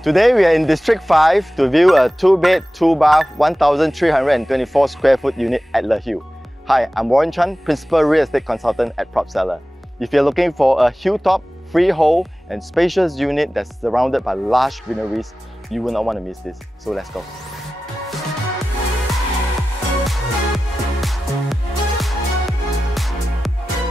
Today we are in District 5 to view a 2-bed, 2-bath, 1,324 square foot unit at Le Hill. Hi, I'm Warren Chan, Principal Real Estate Consultant at PropSeller. If you're looking for a hilltop, freehold and spacious unit that's surrounded by lush greeneries, you will not want to miss this. So let's go.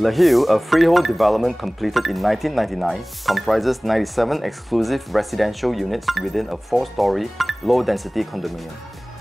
Le Hill, a freehold development completed in 1999, comprises 97 exclusive residential units within a four-storey, low-density condominium.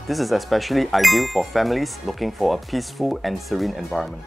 This is especially ideal for families looking for a peaceful and serene environment.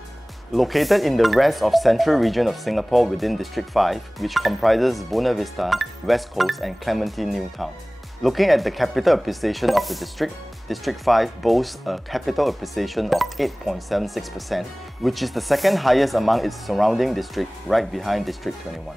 Located in the rest of central region of Singapore within District 5, which comprises Buona Vista, West Coast and Clementi New Town. Looking at the capital appreciation of the district, District 5 boasts a capital appreciation of 8.76%, which is the second highest among its surrounding district right behind District 21.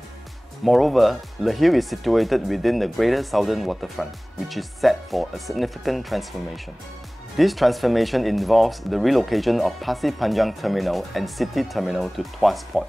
Moreover, Le Hill is situated within the Greater Southern Waterfront, which is set for a significant transformation. This transformation involves the relocation of Pasir Panjang Terminal and City Terminal to Tuas Port,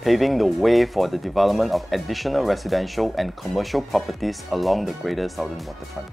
paving the way for the development of additional residential and commercial properties along the Greater Southern Waterfront.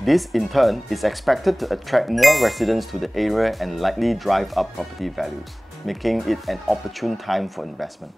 This in turn is expected to attract more residents to the area and likely drive up property values, making it an opportune time for investment.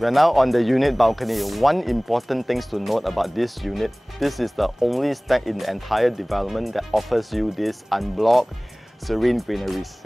We are now on the unit balcony. One important thing to note about this unit, this is the only stack in the entire development that offers you this unblocked, serene greeneries.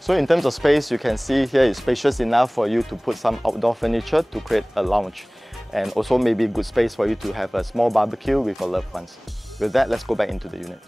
So in terms of space, you can see here it's spacious enough for you to put some outdoor furniture to create a lounge and also maybe a good space for you to have a small barbecue with your loved ones. With that, let's go back into the unit.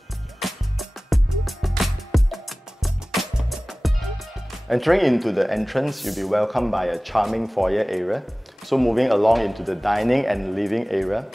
Entering into the entrance, you'll be welcomed by a charming foyer area. So moving along into the dining and living area.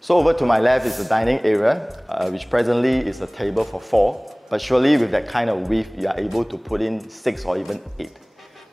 So over to my left is the dining area, uh, which presently is a table for four. But surely with that kind of width, you are able to put in six or even eight.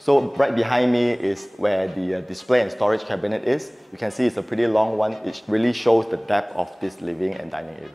So right behind me is where the uh, display and storage cabinet is. You can see it's a pretty long one. It really shows the depth of this living and dining area.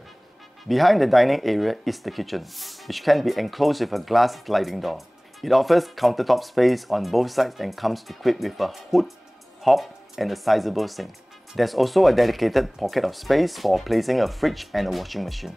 Behind the dining area is the kitchen, which can be enclosed with a glass sliding door. It offers countertop space on both sides and comes equipped with a hood, hob and a sizable sink. There's also a dedicated pocket of space for placing a fridge and a washing machine.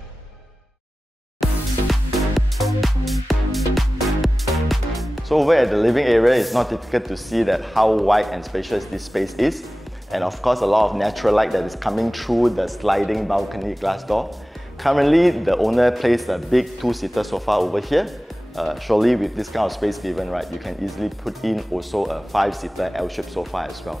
So over at the living area, it's not difficult to see that how wide and spacious this space is. And of course, a lot of natural light that is coming through the sliding balcony glass door. Currently, the owner placed a big two-seater sofa over here. Uh, surely with this kind of space given, right, you can easily put in also a five-seater L-shaped sofa as well.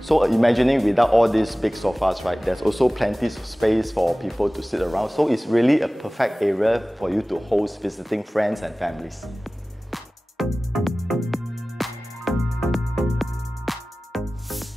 So imagining without all these big sofas, right, there's also plenty of space for people to sit around. So it's really a perfect area for you to host visiting friends and families.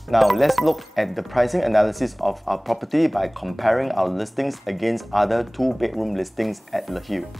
Now let's look at the pricing analysis of our property by comparing our listings against other two-bedroom listings at Le Hill.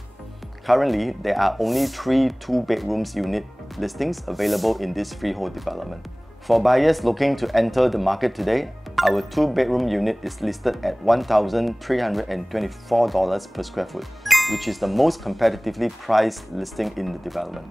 Currently, there are only three two-bedrooms unit listings available in this freehold development. For buyers looking to enter the market today, our two-bedroom unit is listed at $1,324 per square foot, which is the most competitively priced listing in the development.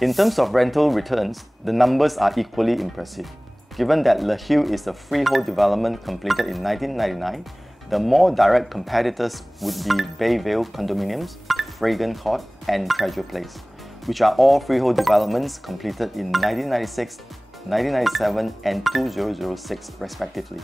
In terms of rental returns, the numbers are equally impressive. Given that Le Hill is a freehold development completed in 1999, the more direct competitors would be Bayvale Condominiums, Fragrant Court, and Treasure Place, which are all freehold developments completed in 1996, 1997, and 2006 respectively.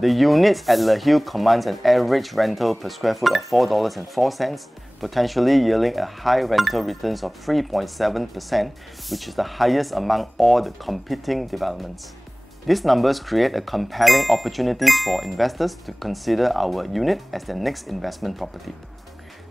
The units at Le Hill commands an average rental per square foot of $4.04, potentially yielding a high rental returns of 3.7%, which is the highest among all the competing developments. These numbers create a compelling opportunities for investors to consider our unit as their next investment property.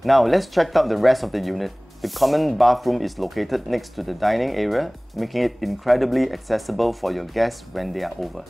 Now let's check out the rest of the unit. The common bathroom is located next to the dining area, making it incredibly accessible for your guests when they are over.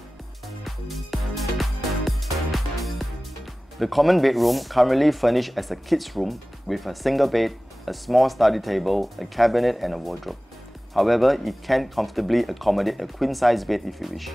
The common bedroom currently furnished as a kids room with a single bed, a small study table, a cabinet and a wardrobe. However, it can comfortably accommodate a queen-size bed if you wish.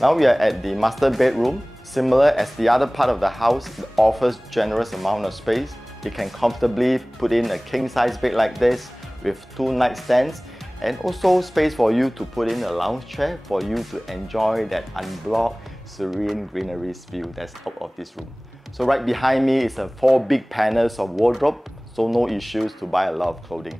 Now we are at the master bedroom. Similar as the other part of the house, it offers generous amount of space You can comfortably put in a king size bed like this with two nightstands and also space for you to put in a lounge chair for you to enjoy that unblocked, serene greenery view that's out of this room. So right behind me is a four big panels of wardrobe, so no issues to buy a lot of clothing.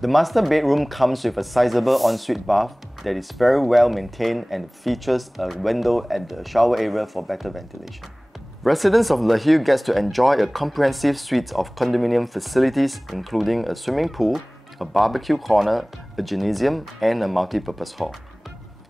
The master bedroom comes with a sizable ensuite bath that is very well maintained and features a window at the shower area for better ventilation. Residents of Hill gets to enjoy a comprehensive suite of condominium facilities including a swimming pool, a barbecue corner, a gymnasium, and a multi-purpose hall.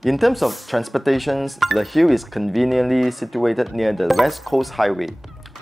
In terms of transportations, Le Hill is conveniently situated near the West Coast Highway,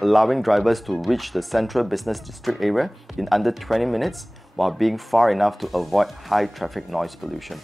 allowing drivers to reach the central business district area in under 20 minutes while being far enough to avoid high traffic noise pollution.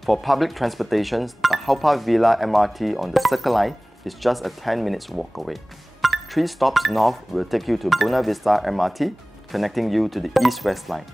For public transportations, the Haw Par Villa MRT on the Circle Line is just a 10 minutes walk away. Three stops north will take you to Buona Vista MRT, connecting you to the East-West Line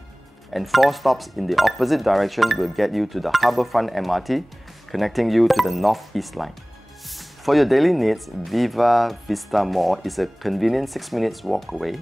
and four stops in the opposite direction will get you to the Harbourfront MRT, connecting you to the North-East line. For your daily needs, Viva Vista Mall is a convenient 6 minutes walk away,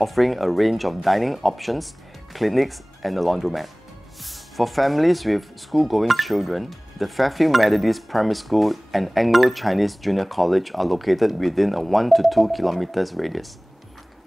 offering a range of dining options, clinics, and a laundromat. For families with school-going children, the Fairfield Methodist Primary School and Anglo-Chinese Junior College are located within a 1 to 2 kilometers radius.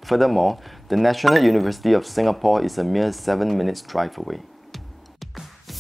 Furthermore, the National University of Singapore is a mere 7 minutes drive away.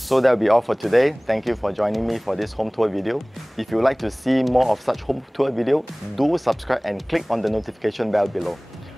So that will be all for today. Thank you for joining me for this home tour video. If you would like to see more of such home tour video, do subscribe and click on the notification bell below.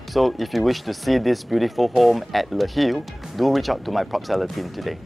So if you wish to see this beautiful home at Le Hill, do reach out to my PropSeller team today.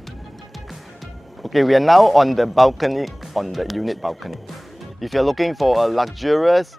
Okay, we are now on the balcony, on the unit balcony. If you're looking for a luxurious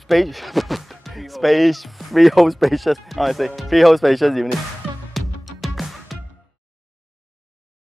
space, space, freehold spacious, I say freehold spacious unit.